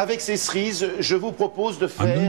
I'm going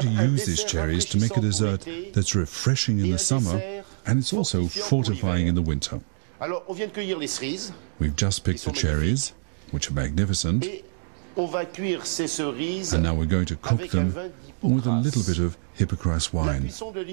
to use these cherries to make a dessert that's refreshing in the summer and it's also fortifying in the winter. Alors, on vient de cueillir les cerises We've just picked the cherries, which are magnificent, et on va cuire ces cerises and now we're going to cook them with a little bit of Hippocras wine. cuisson de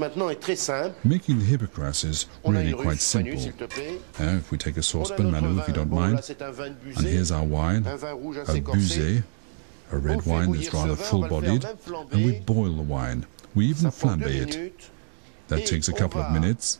maintenant est très simple. Making the Hippocras is really quite simple. s'il te plaît. Uh, if we take a saucepan, Manu, if you don't mind, c'est un vin de and here's our wine, un vin rouge a busé, a red wine that's rather vin, on va le faire full-bodied, and we boil the wine. We even flambe it. That takes a couple of minutes,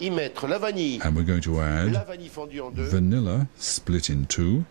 Y mettre la vanille, and we're going to add vanille fondue en deux, vanilla split in two,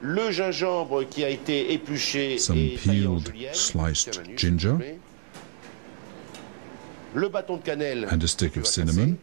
le gingembre qui a été épluché Some et peeled sliced ginger. s'il te plaît. Le bâton de cannelle. And a stick of cinnamon.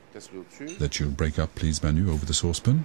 That you'll break up, please, Manu, over the saucepan.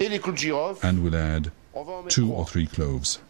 Et les clous de. And we'll add On va en mettre two or three cloves.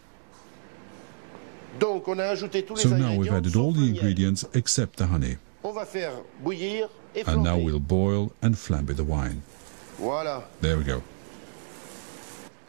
Donc on a ajouté tous les So now we've added all the ingredients except the honey. On va faire bouillir et And now we'll boil and flambe the wine. There we go.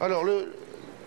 Alors le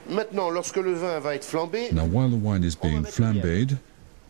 maintenant lorsque le vin va être flambé, Now, while the wine is being mettre le miel. flambéed,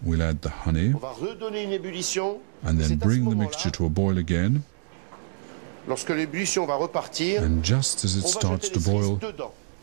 we'll add the honey on va redonner une ébullition. and then C'est à ce bring the mixture to a boil again. Lorsque l'ébullition va repartir, And just as it starts to boil.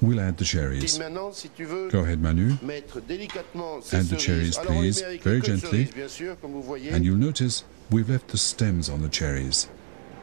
We'll add the cherries. maintenant, si tu veux Go ahead, Manu. Add the cherries, alors on les please, very une queue de gently. cerise, bien sûr, comme vous voyez. And you'll notice we've left the stems on the cherries.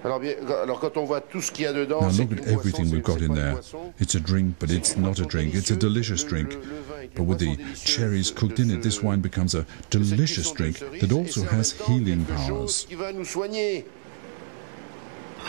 Alors, bien, alors quand on voit tout ce qu'il y a dedans, Now look at everything we've got in there. It's a drink, but it's not a drink. It's a delicious drink. le- le vin est une But with the cherries cooked in it, this wine becomes a delicious drink that also has healing powers. qui va nous soigner.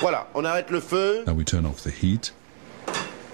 Voilà, on arrête le feu Now we turn off the heat et on va faire infuser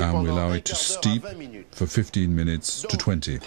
and we allow it to quart d'heure à steep for 15 minutes to 20.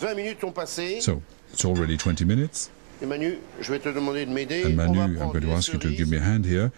20 minutes ont passé. So it's already 20 minutes. Et Manu, je vais te demander de m'aider. And Manu, I'm going to ask you to give me a hand here.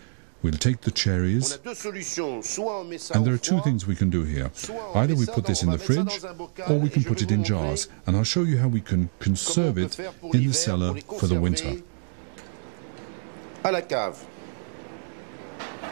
We'll take the cherries, deux solutions. Soit on met ça and there are two things we can do here. Either we put this in the fridge, dans un bocal or we can put it in jars. And I'll show you how we can conserve it in the cellar for the winter.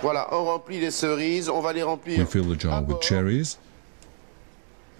Voilà, on remplit les cerises, on va les remplir. We fill the jar ah with cherries.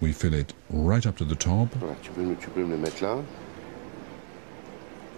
We fill it right up to the top, Voilà, tu, peux, tu peux me le mettre là.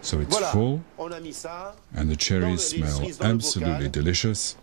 so it's Voilà, full, on a mis ça. and the cherries smell cerises dans le absolutely delicious.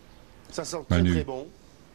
Ça sent très Manu.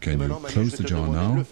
Can eh you Manu, close the jar now?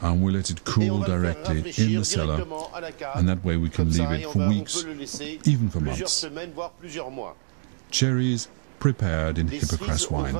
And we'll let it cool va le faire directly in the cellar, directement à la cave. and that way we can leave it for weeks, le even for months. semaines, voire mois. Cherries prepared in Hippocras wine.